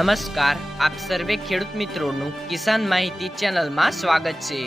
નમસ્કાર, આપ સર્વે ખેડૂત મિત્રોનું કિસાન માહિતી ચેનલમાં સ્વાગત છે.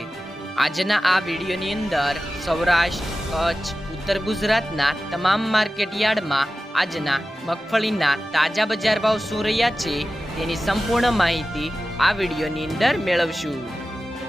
આજના આ વિડીયોની અંદર સૌરાષ્ટ્ર, કચ્છ, ઉત્તર ગુજરાતના તમામ માર્કેટ યાર્ડમાં આજના મગફળીના તાજા બજાર ભાવ શું રહ્યા છે તેની સંપૂર્ણ માહિતી આ વિડીયોની અંદર મેળવશું.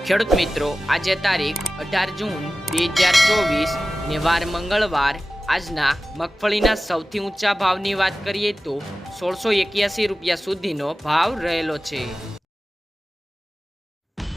ખેડૂત મિત્રો, આજે તારીખ અઢાર જૂન, બે હજાર ચોવીસ, ને વાર મંગળવાર આજના મગફળીના સૌથી ઊંચા ભાવની વાત કરીએ તો સોળસો એક્યાસી રૂપિયા સુધીનો ભાવ રહેલો છે.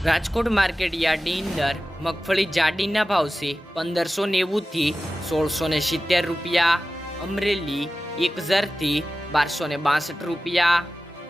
રાજકોટ માર્કેટ યાર્ડની અંદર મગફળી જાડીના ભાવ છે પંદરસો નેવુંથી સોળસો ને સિત્તેર રૂપિયા, અમરેલી એક હજારથી બારસો ને બાસઠ રૂપિયા,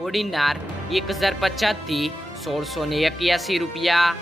ઓડિનાર એક હજાર પચાસથી સોળસો ને એક્યાસી રૂપિયા,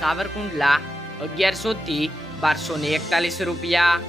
સાવરકુંડલા અગિયારસોથી બારસો ને એકતાલીસ રૂપિયા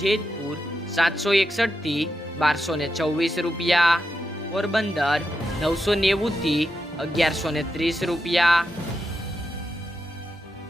જેતપુર સાતસો એકસઠથી બારસો ને ચોવીસ રૂપિયા. પોરબંદર નવસો નેવુંથી અગિયારસો ને ત્રીસ રૂપિયા.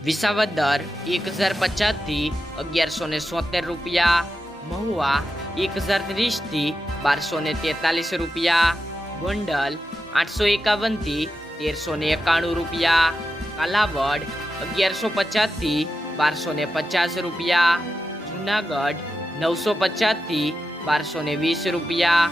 વિસાવદર એક હજાર પચાસથી અગિયારસો ને સોતેર રૂપિયા. મહુવા એક હજાર ત્રીસથી બારસો ને તેતાલીસ રૂપિયા. ગોંડલ આઠસો એકાવનથી તેરસો ને એકાણું રૂપિયા. કાલાવડ અગિયારસો પચાસથી બારસો ને પચાસ રૂપિયા. જુનાગઢ નવસો પચાસથી બારસો ને વીસ રૂપિયા.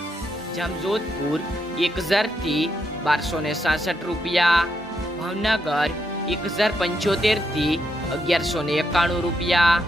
જામજોધપુર એક હજારથી બારસો ને સાસઠ રૂપિયા. ભાવનગર એક હજાર પંચોતેરથી અગિયારસો ને એકાણું રૂપિયા.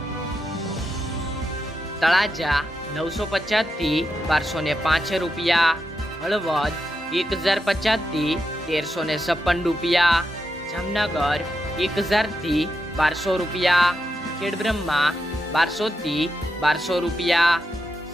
તળાજા નવસો પચાસથી બારસો ને પાંચ રૂપિયા. હળવદ એક હજાર પચાસથી તેરસો ને છપ્પન રૂપિયા. જામનગર એક હજારથી બારસો રૂપિયા. ખેડબ્રહ્મા બારસોથી બારસો રૂપિયા,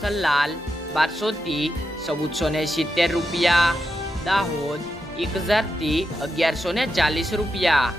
સલાલ બારસોથી ચૌદસો ને સિત્તેર રૂપિયા, દાહોદ એક હજારથી અગિયારસો ને ચાલીસ રૂપિયા.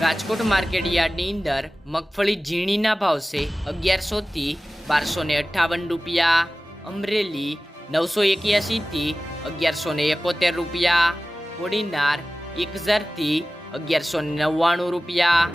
રાજકોટ માર્કેટ યાર્ડની અંદર મગફળી ઝીણીના ભાવ છે અગિયારસોથી બારસો ને અઠ્ઠાવન રૂપિયા, અમરેલી નવસો એક્યાસીથી અગિયારસો ને એકોતેર રૂપિયા, કોડીનાર એક હજારથી અગિયારસો નવ્વાણું રૂપિયા,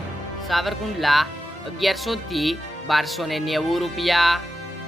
સાવરકુંડલા અગિયારસોથી બારસો ને નેવું રૂપિયા,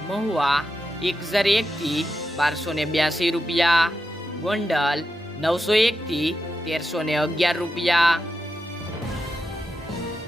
મહુવા એક હજાર એકથી બારસો ને બ્યાસી રૂપિયા, ગોંડલ નવસો એકથી તેરસો ને અગિયાર રૂપિયા.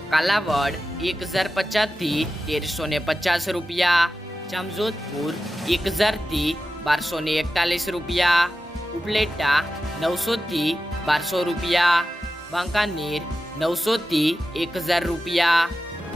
કાલાવડ એક હજાર પચાસથી તેરસો ને પચાસ રૂપિયા. જામજોધપુર એક હજારથી બારસો ને એકતાલીસ રૂપિયા. ઉપલેટા નવસોથી બારસો રૂપિયા. બાંકાનેર નવસોથી એક હજાર રૂપિયા.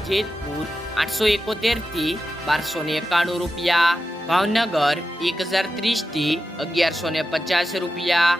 જેતપુર આઠસો એકોતેરથી બારસો ને એકાણું રૂપિયા. ભાવનગર એક હજાર ત્રીસથી અગિયારસો ને પચાસ રૂપિયા.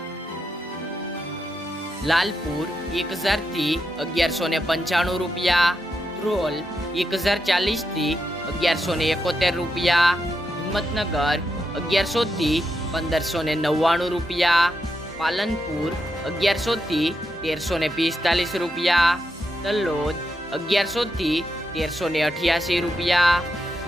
લાલપુર એક હજારથી અગિયારસો ને પંચાણું રૂપિયા. ધ્રોલ એક હજાર ચાલીસથી અગિયારસો ને એકોતેર રૂપિયા. હિંમતનગર અગિયારસોથી પંદરસો ને નવ્વાણું રૂપિયા. પાલનપુર અગિયારસોથી તેરસો ને પિસ્તાલીસ રૂપિયા. તલોદ અગિયારસોથી તેરસો ને અઠ્યાસી રૂપિયા,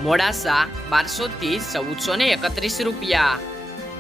મોડાસા બારસોથી ચૌદસો ને એકત્રીસ રૂપિયા.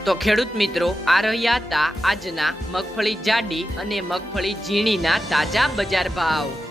તો ખેડૂત મિત્રો, આ રહ્યા હતા આજના મગફળી જાડી અને મગફળી ઝીણીના તાજા બજાર ભાવ.